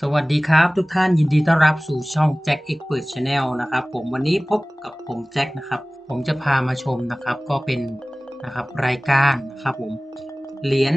สวัสดีครับทุกท่านยินดีต้อนรับสู่ช่องแจ็คเอ็กเปิดชาแนลนะครับผมวันนี้พบกับผมแจ็คนะครับ ผมจะพามาชมนะครับก็เป็นนะครับรายการนะครับผมเหรียญ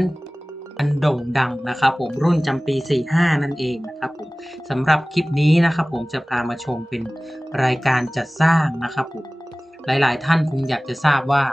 อันโด่งดังนะครับ ผมรุ่นจำปี 45 นั่นเองนะครับผมสำหรับคลิปนี้นะครับ ผมจะพามาชมเป็นรายการจัดสร้างนะครับผมหลาย ๆ ท่านคงอยากจะทราบว่า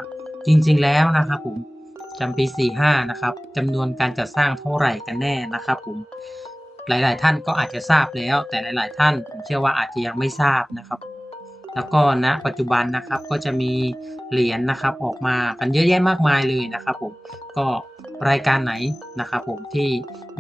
จริง ๆ แล้วนะครับผมจำปี 45 นะครับจำนวนการจัดสร้างเท่าไหร่กันแน่นะครับผม หลาย ๆ ท่านก็อาจจะทราบแล้ว แต่หลาย ๆ ท่านผมเชื่อว่าอาจจะยังไม่ทราบนะครับ แล้วก็ณปัจจุบันนะครับก็จะมีเหรียญนะครับออกมากันเยอะแยะมากมายเลยนะครับผมก็รายการไหนนะครับผมที่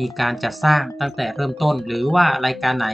มีการจัดสร้างตั้งแต่เริ่มต้น หรือว่ารายการไหน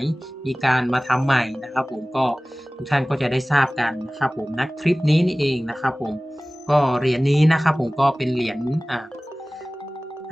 มีการมาทำใหม่นะครับ ผมก็ทุกท่านก็จะได้ทราบกันนะครับผมนักคลิปนี้นี่เองนะครับ ผมก็เหรียญนี้นะครับผมก็เป็นเหรียญอ่า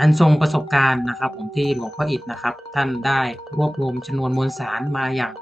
อันทรงประสบการณ์นะครับ ผมที่หลวงพ่ออิฐนะครับ ท่านได้รวบรวมชนวนมวลสารมาอย่าง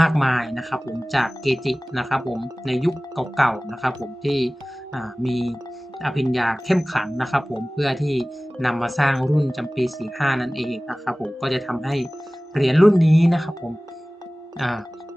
มากมายนะครับ ผมจากเกจินะครับ ผมในยุคเก่าๆนะครับ ผมที่มีอภิญญาเข้มขังนะครับ ผมเพื่อที่นำมาสร้างรุ่นจำปี 45 นั่นเองนะครับ ผมก็จะทำให้เหรียญรุ่นนี้นะครับ ผม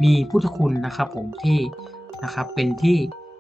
มีพุทธคุณนะครับ ผมที่นะครับเป็นที่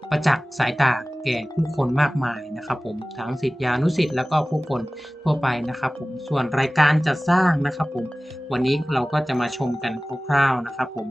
ประจักษ์สายตา แก่ผู้คนมากมายนะครับผมทั้งศิษยานุศิษย์แล้วก็ผู้คนทั่วไปนะครับผมส่วนรายการจัดสร้างนะครับผมวันนี้เราก็จะมาชมกันคร่าวๆนะครับผม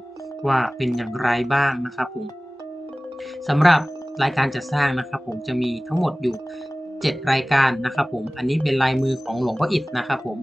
ว่าเป็นอย่างไรบ้างนะครับผมสำหรับรายการจัดสร้างนะครับผมจะมีทั้งหมดอยู่ 7 รายการนะครับผมอันนี้เป็นลายมือของหลวงพ่ออิฐนะครับผม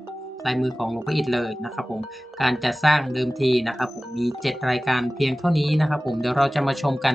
ลายมือของหลวงพ่ออิฐเลยนะครับผมการจัดสร้างเดิมทีนะครับผมมี 7 รายการเพียงเท่านี้นะครับผมเดี๋ยวเราจะมาชมกัน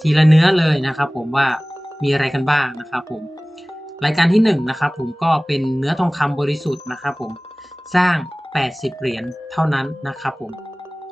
ทีละเนื้อเลยนะครับผมว่า มีอะไรกันบ้างนะครับผมรายการที่1นงนะครับผมก็เป็นเนื้อทองคำบริสุทธิ์นะครับผมสร้าง 80 เหรียญเท่านั้นนะครับผม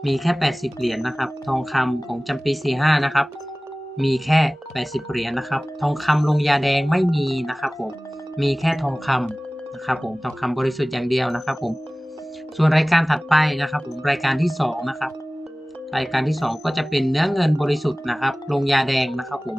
มีแค่ 80 เหรียญนะครับ ทองคำของจำปี 45 นะครับ มีแค่ 80 เหรียญนะครับ ทองคำลงยาแดงไม่มีนะครับผมมีแค่ทองคำนะครับผมทองคำบริสุทธิ์อย่างเดียวนะครับผมส่วนรายการถัดไปนะครับผมรายการที่2นะครับรายการที่ 2 ก็จะเป็นเนื้อเงินบริสุทธิ์นะครับ ลงยาแดงนะครับผม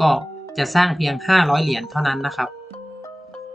ก็ จะสร้างเพียง 500 เหรียญเท่านั้นนะครับ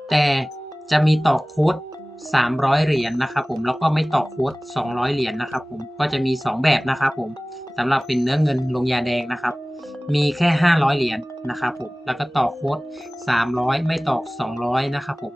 แต่จะมีต่อโค้ด 300 เหรียญนะครับผมแล้วก็ไม่ต่อโค้ด 200 เหรียญนะครับผมก็จะมี 2 แบบนะครับผมสำหรับเป็นเนื้อเงินลงยาแดงนะครับ มีแค่ 500 เหรียญนะครับผมแล้วก็ต่อโค้ด 300 ไม่ต่อ 200 นะครับผม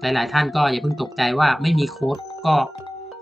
หลาย ๆ ท่านก็อย่าเพิ่งตกใจว่าไม่มีโค้ดก็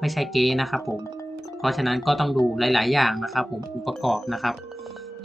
ไม่ใช่เกนะครับผมเพราะฉะนั้นก็ต้องดูหลาย ๆ อย่างนะครับผมองค์ประกอบนะครับ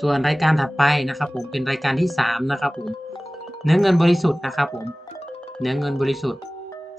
ส่วนรายการถัดไปนะครับผมเป็นรายการที่ 3 นะครับผมเนื้อเงินบริสุทธิ์นะครับผมเนื้อเงินบริสุทธิ์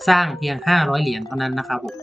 สร้างเพียง 500 เหรียญเท่านั้นนะครับผม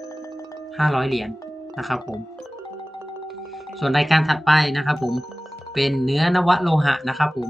500 เหรียญนะครับผม ส่วนรายการถัดไปนะครับผมเป็นเนื้อนวโลหะนะครับผม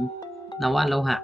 นวโลหะ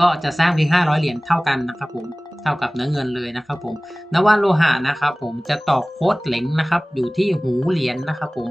ก็จะสร้างเพียง 500 เหรียญเท่ากันนะครับผมเท่ากับเนื้อเงินเลยนะครับผมนวโลหะนะครับผมจะต่อโค้ดเหล็งนะครับ อยู่ที่หูเหรียญนะครับผม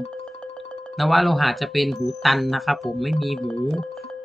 นวโลหะจะเป็นหูตันนะครับผมไม่มีหู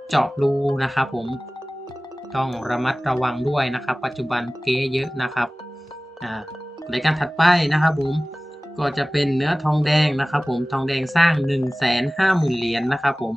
เจาะรูนะครับผมต้องระมัดระวังด้วยนะครับ ปัจจุบันเก๊เยอะนะครับอ่ารายการถัดไปนะครับผมก็จะเป็นเนื้อทองแดงนะครับผมทองแดงสร้าง 1 5 0 0 0 0เหรียญนะครับผม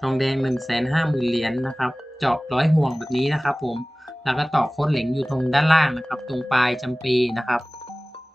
ทองแดง 1 5 0 0 0 0เหรียญนะครับ เจาะร้อยห่วงแบบนี้นะครับผมแล้วก็ต่อโคดเหล็งอยู่ตรงด้านล่างนะครับ ตรงปลายจำปีนะครับ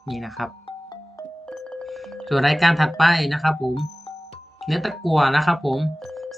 นี่นะครับ ส่วนรายการถัดไปนะครับผม เนื้อตะกัวนะครับผม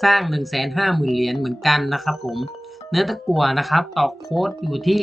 สร้าง 1 5 0 0 0 0เหรียญเหมือนกันนะครับผมเนื้อตะกัวนะครับตอกโค้ดอยู่ที่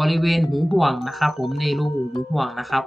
บริเวณหูห่วงนะครับ ผมในรูหูห่วงนะครับ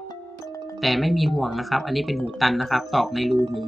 แต่ไม่มีห่วงนะครับ อันนี้เป็นหูตันนะครับ ตอกในรูหู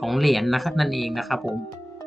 ของเหรียญนะครับ นั่นเองนะครับผม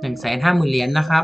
หนึ่งแสนห้าหมื่นเหรียญนะครับ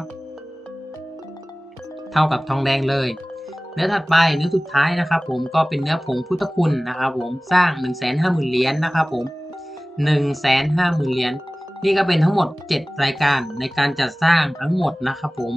เท่ากับทองแดงเลยเนื้อถัดไปเนื้อสุดท้ายนะครับ ผมก็เป็นเนื้อผงพุทธคุณนะครับ ผมสร้าง1นึ่งแสนห้าหมื่นเหรียญนะครับ ผม1นึ่งแสนห้าหมื่นเหรียญ นี่ก็เป็นทั้งหมด 7 รายการในการจัดสร้างทั้งหมดนะครับผม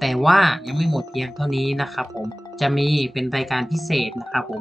แต่ว่ายังไม่หมดเพียงเท่านี้นะครับผมจะมีเป็นรายการพิเศษนะครับผม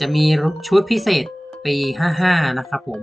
จะมีชุดพิเศษปี 55 นะครับผม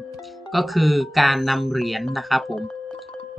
ก็คือการนำเหรียญนะครับผม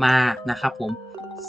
มานะครับผม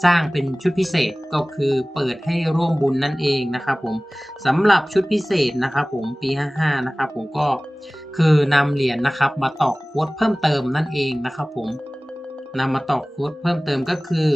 สร้างเป็นชุดพิเศษก็คือเปิดให้ร่วมบุญนั่นเองนะครับผมสำหรับชุดพิเศษนะครับผมปี 55 นะครับผมก็คือนำเหรียญนะครับมาตอกโค้ดเพิ่มเติมนั่นเองนะครับผมนำมาตอกโค้ดเพิ่มเติมก็คือ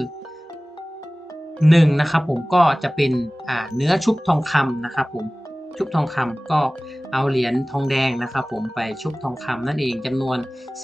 หนึ่งนะครับผมก็จะเป็นเนื้อชุบทองคำนะครับผมชุบทองคำก็เอาเหรียญทองแดงนะครับผมไปชุบทองคำนั่นเองจำนวน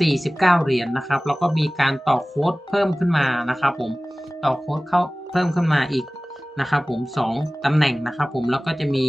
49 เหรียญนะครับแล้วก็มีการต่อโค้ดเพิ่มขึ้นมานะครับผม ต่อโค้ดเข้าเพิ่มขึ้นมาอีกนะครับผม2ตำแหน่งนะครับผมแล้วก็จะมี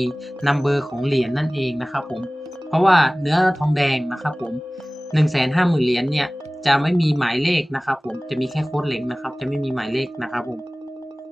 นัมเบอร์ของเหรียญนั่นเองนะครับผมเพราะว่าเนื้อทองแดงนะครับผม1 5 0 0 0 0เหรียญเนี่ยจะไม่มีหมายเลขนะครับผมจะมีแค่โค้ดเหล็กนะครับ จะไม่มีหมายเลขนะครับผม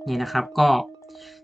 นี่นะครับก็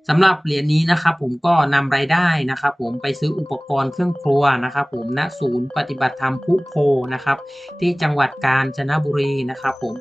สำหรับเหรียญนี้นะครับผมก็นำรายได้นะครับผมไปซื้ออุปกรณ์เครื่องครัวนะครับผมณศูนย์ปฏิบัติธรรมพุโพนะครับ ที่จังหวัดกาญจนบุรีนะครับผม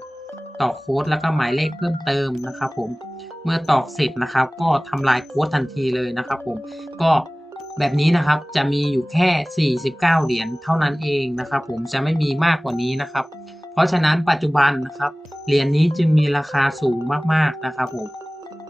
ต่อโค้ดแล้วก็หมายเลขเพิ่มเติมนะครับผมเมื่อตอกเสร็จนะครับ ก็ทำลายโค้ดทันทีเลยนะครับผมก็แบบนี้นะครับจะมีอยู่แค่ 49 เหรียญเท่านั้นเองนะครับผมจะไม่มีมากกว่านี้นะครับ เพราะฉะนั้นปัจจุบันนะครับเหรียญนนี้จึงมีราคาสูงมากๆนะครับผม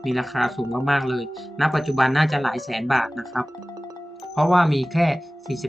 มีราคาสูงมากๆเลยณปัจจุบันน่าจะหลายแสนบาทนะครับ เพราะว่ามีแค่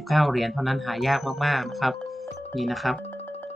49 เหรียญเท่านั้นหายากมากๆนะครับนี่นะครับ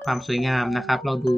ความสวยงามนะครับ เราดู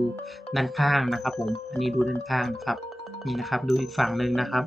ด้านข้างนะครับ ผม อันนี้ดูด้านข้างนะครับนี่นะครับ ดูอีกฝั่งหนึ่งนะครับ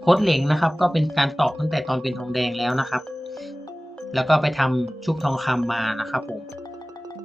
โคดเหล็งนะครับ ก็เป็นการตอกตั้งแต่ตอนเป็นทองแดงแล้วนะครับ แล้วก็ไปทำชุบทองคำมานะครับ ผม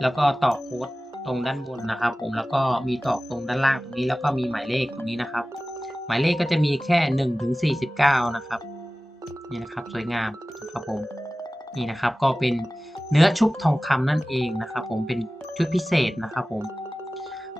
แล้วก็ตอกโคดตรงด้านบนนะครับ ผมแล้วก็มีตอกตรงด้านล่างตรงนี้แล้วก็มีหมายเลขตรงนี้นะครับ หมายเลขก็จะมีแค่1นถึงสีนะครับนี่นะครับ สวยงามนะครับผม นี่นะครับ ก็เป็นเนื้อชุบทองคำนั่นเองนะครับ ผมเป็นชุดพิเศษนะครับผม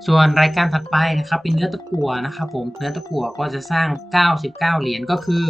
ส่วนรายการถัดไปนะครับ เป็นเนื้อตะกั่วนะครับ ผมเนื้อตะกั่วก็จะสร้าง 99 เหรียญก็คือ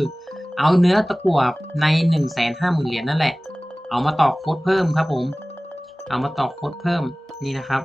เอาเนื้อตะกั่วใน 1 5 0 0 0 0เหรียญนั่นแหละ เอามาตอกโค้ดเพิ่มครับผม เอามาตอกโค้ดเพิ่มนี่นะครับ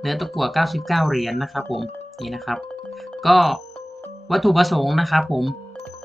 เนื้อตะกั่ว 99 เหรียญนะครับ ผมนี่นะครับ ก็วัตถุประสงค์นะครับ ผม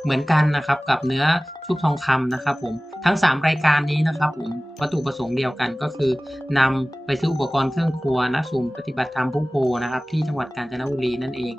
เหมือนกันนะครับกับเนื้อชุบทองคำนะครับผมทั้ง 3 รายการนี้นะครับผมวัตถุประสงค์เดียวกันก็คือนำไปซื้ออุปกรณ์เครื่องครัวณศูนย์ปฏิบัติธรรมพุโพนะครับที่จังหวัดกาญจนบุรีนั่นเอง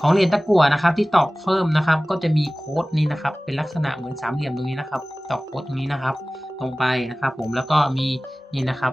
ของเหรียญตะกั่วนะครับที่ตอกเพิ่มนะครับ ก็จะมีโค้ดนี้นะครับ เป็นลักษณะเหมือนสามเหลี่ยมตรงนี้นะครับ ตอกโค้ดตรงนี้นะครับ ตรงไปนะครับ ผมแล้วก็มีนี่นะครับ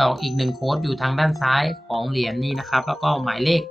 ตอกอีกหนึ่งโค้ดอยู่ทางด้านซ้ายของเหรียญนี่นะครับ แล้วก็หมายเลข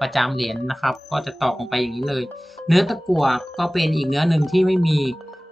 ประจำเหรียญนะครับ ก็จะตอกลงไปอย่างนี้เลย เนื้อตะกั่วก็เป็นอีกเนื้อหนึ่งที่ไม่มี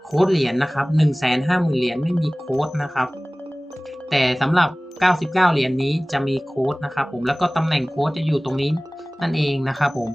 โค้ดเหรียญนะครับ1นึ่งแสนห้าหมื่นเหรียญไม่มีโค้ดนะครับ แต่สำหรับ 99 เหรียญนนี้จะมีโค้ดนะครับผมแล้วก็ตำแหน่งโค้ดจะอยู่ตรงนี้นั่นเองนะครับผม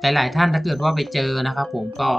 หลายๆท่านถ้าเกิดว่าไปเจอนะครับผมก็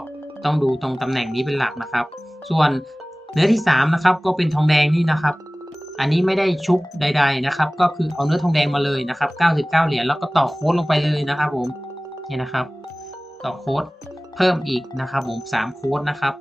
ต้องดูตรงตำแหน่งนี้เป็นหลักนะครับ ส่วนเนื้อที่3นะครับก็เป็นทองแดงนี่นะครับ อันนี้ไม่ได้ชุบใด ๆนะครับ ก็คือเอาเนื้อทองแดงมาเลยนะครับ 99 เหรียญแล้วก็ต่อโค้ดลงไปเลยนะครับผมนี่นะครับ ต่อโค้ดเพิ่มอีกนะครับ ผม3โค้ดนะครับ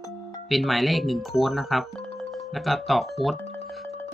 เป็นหมายเลข1โค้ดนะครับ แล้วก็ต่อโค้ด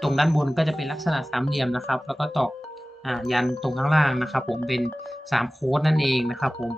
ตรงด้านบนก็จะเป็นลักษณะสามเหลี่ยมนะครับ แล้วก็ตอกอ่ายันตรงข้างล่างนะครับ ผมเป็น3โค้ดนั่นเองนะครับผม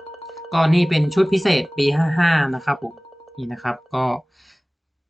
ก็นี่เป็นชุดพิเศษปี 55 นะครับผมนี่นะครับก็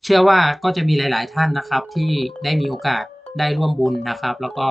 เชื่อว่าก็จะมีหลาย ๆ ท่านนะครับที่ได้มีโอกาส ได้ร่วมบุญนะครับ แล้วก็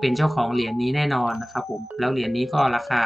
เป็นเจ้าของเหรียญนี้แน่นอนนะครับผมแล้วเหรียญนี้ก็ราคา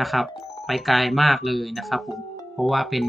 นะครับ ไปไกลมากเลยนะครับผมเพราะว่าเป็น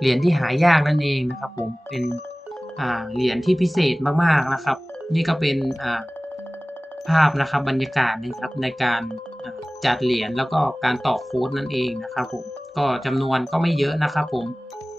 เหรียญที่หายากนั่นเองนะครับ ผมเป็นอ่าเหรียญที่พิเศษมากๆนะครับ นี่ก็เป็นอ่าภาพนะครับบรรยากาศนะครับในการจัดเหรียญแล้วก็การต่อโค้ดนั่นเองนะครับผมก็จำนวนก็ไม่เยอะนะครับ ผม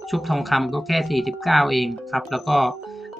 ชุบทองคำก็แค่ 49 เองครับแล้วก็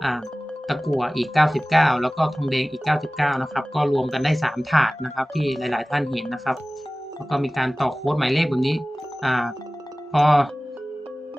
อ่า ตะกั่วอีก 99 แล้วก็ทองแดงอีก 99 นะครับ ก็รวมกันได้ 3 ถาดนะครับ ที่หลาย ๆ ท่านเห็นนะครับ แล้วก็มีการต่อโค้ดหมายเลขแบบนี้อ่าพอ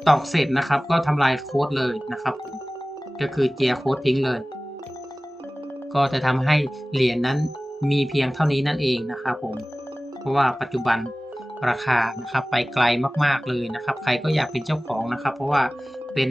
ตอกเสร็จนะครับก็ทำลายโค้ดเลยนะครับ ก็คือเจียโค้ดทิ้งเลย ก็จะทำให้เหรียญนนั้นมีเพียงเท่านี้นั่นเองนะครับผม เพราะว่าปัจจุบันราคานะครับไปไกลมากๆเลยนะครับ ใครก็อยากเป็นเจ้าของนะครับ เพราะว่าเป็น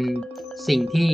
สิ่งที่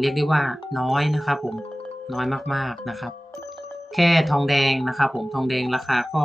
เรียกได้ว่าน้อยนะครับผมน้อยมากๆนะครับ แค่ทองแดงนะครับ ผมทองแดงราคาก็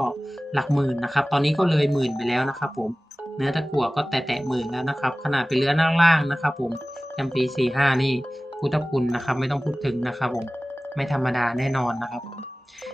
หลักหมื่นนะครับ ตอนนี้ก็เลยหมื่นไปแล้วนะครับ ผมเนื้อตะกั่วก็แตะแตะหมื่นแล้วนะครับ ขนาดเป็นเรือนั่งล่างนะครับ ผมจำปีสี่ห้านี่พุทธคุณนะครับ ไม่ต้องพูดถึงนะครับ ผมไม่ธรรมดาแน่นอนนะครับผม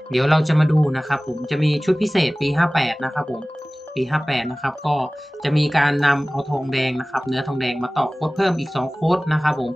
เดี๋ยวเราจะมาดูนะครับ ผมจะมีชุดพิเศษปีห้าแปดนะครับ ผมปีห้าแปดนะครับ ก็จะมีการนำเอาทองแดงนะครับ เนื้อทองแดงมาต่อโค้ดเพิ่มอีกสองโค้ดนะครับ ผม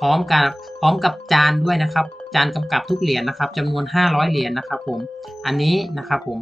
พร้อมกับพร้อมกับจานด้วยนะครับ จานกำกับทุกเหรียญนะครับจำนวน 500 เหรียญนะครับผมอันนี้นะครับผม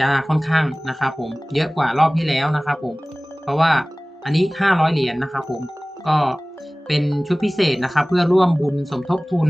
จะค่อนข้างนะครับผมเยอะกว่ารอบที่แล้วนะครับผมเพราะว่าอันนี้ 500 เหรียญนะครับผมก็เป็นชุดพิเศษนะครับเพื่อร่วมบุญสมทบทุน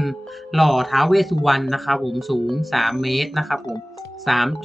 หล่อท้าเวสุวรรณนะครับผมสูง 3 เมตรนะครับผม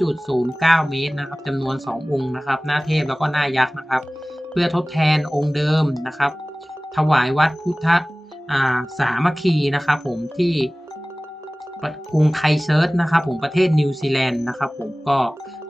3.09 เมตรนะครับจำนวน 2 องค์นะครับ หน้าเทพแล้วก็หน้ายักษ์นะครับ เพื่อทดแทนองค์เดิมนะครับ ถวายวัดพุทธ สามัคคีนะครับผมที่กรุงไคเซิร์ตนะครับผมประเทศนิวซีแลนด์นะครับผมก็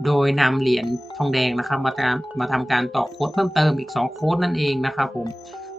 โดยนำเหรียญทองแดงนะครับมาทำมาทำการต่อโค้ดเพิ่มเติมอีก 2 โค้ดนั่นเองนะครับผม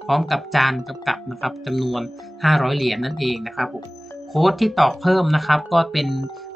พร้อมกับจานกำกับนะครับจำนวน 500 เหรียญนั่นเองนะครับผมโค้ดที่ตอกเพิ่มนะครับก็เป็น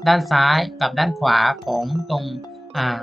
ด้านซ้ายกับด้านขวาของตรงอ่า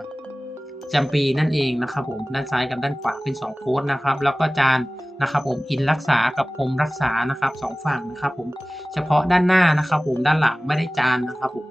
จำปีนั่นเองนะครับผมด้านซ้ายกับด้านขวาเป็น 2โค้ดนะครับแล้วก็จานนะครับผมอินรักษากับพรมรักษานะครับสองฝั่งนะครับผมเฉพาะด้านหน้านะครับผมด้านหลังไม่ได้จานนะครับผม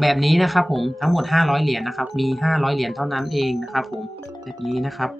แบบนี้นะครับผมทั้งหมด 500 เหรียญนะครับมี 500 เหรียญเท่านั้นเองนะครับผมแบบนี้นะครับ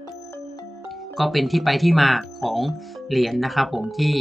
ก็เป็นที่ไปที่มาของเหรียญนะครับผมที่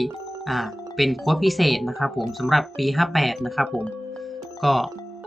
อ่าเป็นโค้ดพิเศษนะครับผมสำหรับปี 58 นะครับผมก็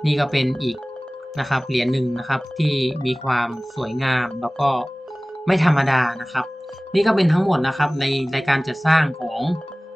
นี่ก็เป็นอีก นะครับเหรียญหนึ่งนะครับที่มีความสวยงามแล้วก็ไม่ธรรมดานะครับ นี่ก็เป็นทั้งหมดนะครับในในการจัดสร้างของ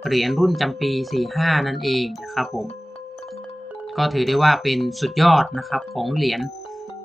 เหรียญรุ่นจำปี 45 นั่นเองนะครับผมก็ถือได้ว่าเป็นสุดยอดนะครับของเหรียญ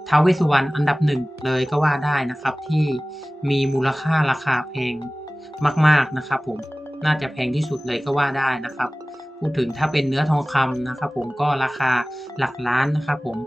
ท้าวเวสุวรรณอันดับหนึ่งเลยก็ว่าได้นะครับที่มีมูลค่าราคาแพงมาก ๆนะครับผมน่าจะแพงที่สุดเลยก็ว่าได้นะครับ พูดถึงถ้าเป็นเนื้อทองคำนะครับผมก็ราคาหลักล้านนะครับผม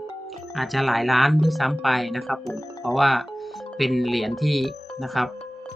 อาจจะหลายล้านด้วยซ้ำไปนะครับผมเพราะว่าเป็นเหรียญที่นะครับ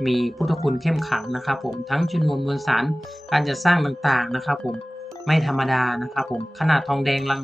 มีพุทธคุณเข้มขังนะครับผมทั้งชนวนมวลสารการจัดสร้างต่างๆนะครับผมไม่ธรรมดานะครับผมขนาดทองแดงลัง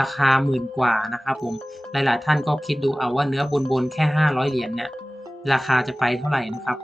ราคาหมื่นกว่านะครับผมหลายๆท่านก็คิดดูเอาว่าเนื้อบนๆแค่ 500 เหรียญเนี่ยราคาจะไปเท่าไหร่นะครับ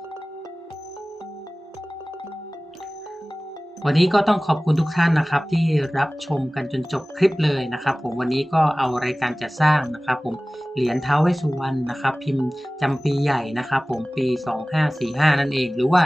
วันนี้ก็ต้องขอบคุณทุกท่านนะครับ ที่รับชมกันจนจบคลิปเลยนะครับ ผมวันนี้ก็เอารายการจัดสร้างนะครับ ผมเหรียญเท้าวเวสสุวรรณนะครับ พิมพ์จำปีใหญ่นะครับ ผมปี 2545 นั่นเอง หรือว่า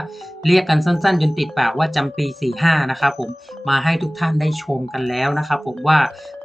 เรียกกันสั้นๆ จนติดปากว่าจำปี 45 นะครับ ผมมาให้ทุกท่านได้ชมกันแล้วนะครับ ผมว่า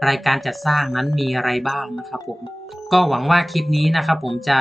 รายการจัดสร้างนั้นมีอะไรบ้างนะครับ ผมก็หวังว่าคลิปนี้นะครับ ผมจะ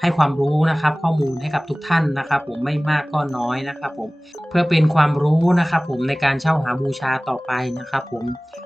ให้ความรู้นะครับข้อมูลให้กับทุกท่านนะครับ ผมไม่มากก็น้อยนะครับผมเพื่อเป็นความรู้นะครับผมในการเช่าหาบูชาต่อไปนะครับผม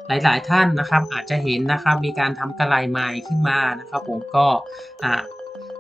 หลายๆท่านนะครับอาจจะเห็นนะครับมีการทำกระไรไม้ขึ้นมานะครับ ผมก็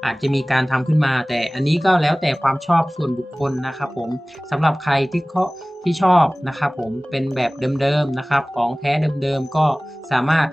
อาจจะมีการทำขึ้นมา แต่อันนี้ก็แล้วแต่ความชอบส่วนบุคคลนะครับ ผมสำหรับใครที่เขาที่ชอบนะครับ ผมเป็นแบบเดิมๆนะครับ ของแท้เดิมๆก็สามารถ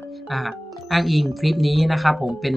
อ้างอิงคลิปนี้นะครับ ผมเป็น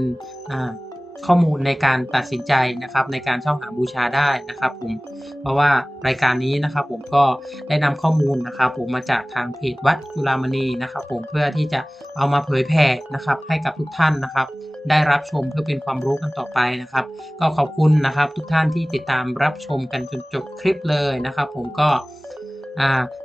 ข้อมูลในการตัดสินใจนะครับในการเช่าหาบูชาได้นะครับผมเพราะว่ารายการนี้นะครับผมก็ได้นำข้อมูลนะครับผมมาจากทางเพจวัดจุฬามณีนะครับ ผมเพื่อที่จะเอามาเผยแผ่นะครับให้กับทุกท่านนะครับ ได้รับชมเพื่อเป็นความรู้กันต่อไปนะครับ ก็ขอบคุณนะครับทุกท่านที่ติดตามรับชมกันจนจบคลิปเลยนะครับ ผมก็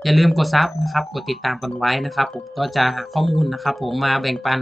อย่าลืมกดซับนะครับ กดติดตามกันไว้นะครับ ผมก็จะหาข้อมูลนะครับ ผมมาแบ่งปัน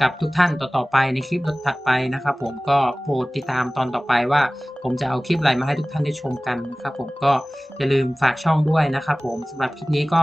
กับทุกท่านต่อๆไปในคลิปถัดไปนะครับ ผมก็โปรดติดตามตอนต่อไปว่า ผมจะเอาคลิปอะไรมาให้ทุกท่านได้ชมกันนะครับผมก็อย่าลืมฝากช่องด้วยนะครับผมสำหรับคลิปนี้ก็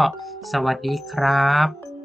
สวัสดีครับ